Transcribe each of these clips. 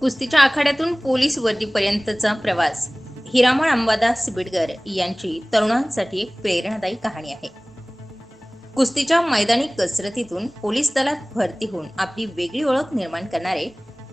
कुस्तीच्या आखाड्यातून पोलीस वर्दीपर्यंतचा प्रवास. हिरामण अंबादास बिडगर यांची तरुणांसाठी एक प्रेरणादायी कहाणी आहे. कुस्तीच्या मैदानी कसरतीतून पोलीस दलात भरती होऊन आपली वेगळी ओळख निर्माण करणारे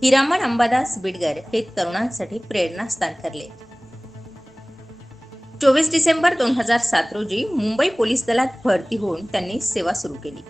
हिरामण अंबादास बिडगर हे तरुणांसाठी प्रेरणास्थान ठरले. चोवीस डिसेंबर दोन हजार सात रोजी मुंबई पोलीस दलात भरती होऊन त्यांनी सेवा सुरू केली.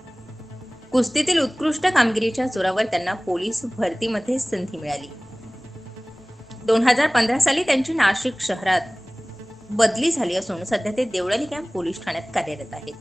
कुस्तीतील उत्कृष्ट कामगिरीच्या जोरावर त्यांना पोलीस भरतीमध्ये संधी मिळाली. दोन हजार पंधरा साली त्यांची नाशिक शहरात बदली झाली असून सध्या ते देवळाली कॅम्प पोलीस ठाण्यात कार्यरत आहेत.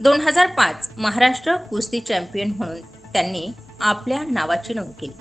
दोन हजार पाच महाराष्ट्र कुस्ती चॅम्पियन म्हणून त्यांनी आपल्या नावाची नोंद केली.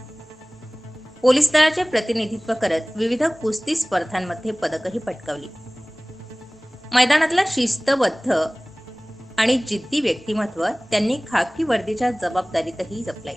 पोलीस दलाचे प्रतिनिधित्व करत विविध कुस्ती स्पर्धांमध्ये पदकही पटकावली. मैदानातला शिस्तबद्ध आणि जिद्दी व्यक्तिमत्व त्यांनी खाकी वर्दीच्या जबाबदारीतही जपलाय.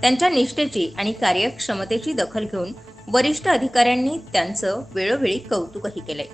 त्यांच्या निष्ठेची आणि कार्यक्षमतेची दखल घेऊन वरिष्ठ अधिकाऱ्यांनी त्यांचं वेळोवेळी कौतुकही केलंय.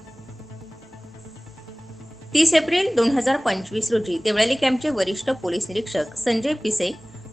तीस एप्रिल दोन हजार पंचवीस रोजी देवळाली कॅम्पचे वरिष्ठ पोलीस निरीक्षक संजय पिसे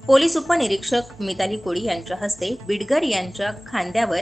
पोलीस उपनिरीक्षक मिताली कोळी यांच्या हस्ते बिडगर यांच्या खांद्यावर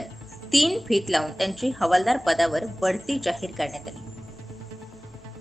तीन फीत लावून त्यांची हवालदार पदावर बढती जाहीर करण्यात आली.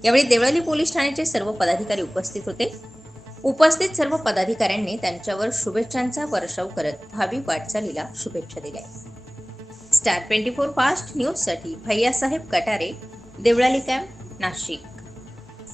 यावेळी देवळाली पोलीस ठाण्याचे सर्व पदाधिकारी उपस्थित होते. उपस्थित सर्व पदाधिकाऱ्यांनी त्यांच्यावर शुभेच्छांचा वर्षाव करत भावी वाटचालीला शुभेच्छा दिल्या. स्टार ट्वेंटी फोर फास्ट न्यूजसाठी भैयासाहेब कटारे देवळाली कॅम्प नाशिक.